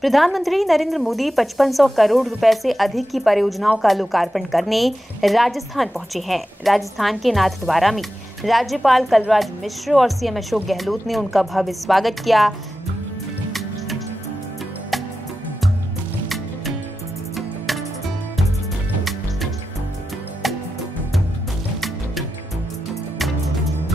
प्रधानमंत्री नरेंद्र मोदी 5500 करोड़ रुपए से अधिक की परियोजनाओं का लोकार्पण करने राजस्थान पहुँचे हैं। राजस्थान के नाथद्वारा में राज्यपाल कलराज मिश्र और सीएम अशोक गहलोत ने उनका भव्य स्वागत किया।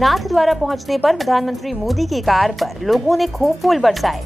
नाथ द्वारा पहुँचने पर प्रधानमंत्री मोदी की कार पर लोगों ने खूब फूल बरसाए।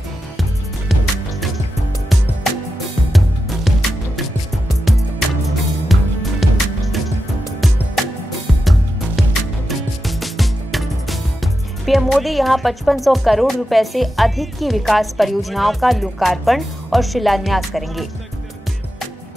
पीएम मोदी यहाँ 5500 करोड़ रुपए से अधिक की विकास परियोजनाओं का लोकार्पण और शिलान्यास करेंगे।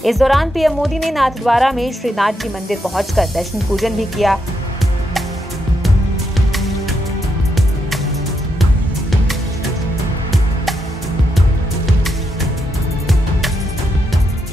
इस दौरान पीएम मोदी ने नाथद्वारा में श्रीनाथ जी मंदिर पहुंचकर दर्शन पूजन भी किया।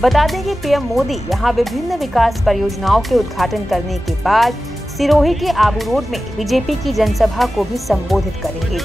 बता दें कि पीएम मोदी यहाँ विभिन्न विकास परियोजनाओं के उद्घाटन करने के बाद सिरोही के आबू रोड में बीजेपी की जनसभा को भी संबोधित करेंगे।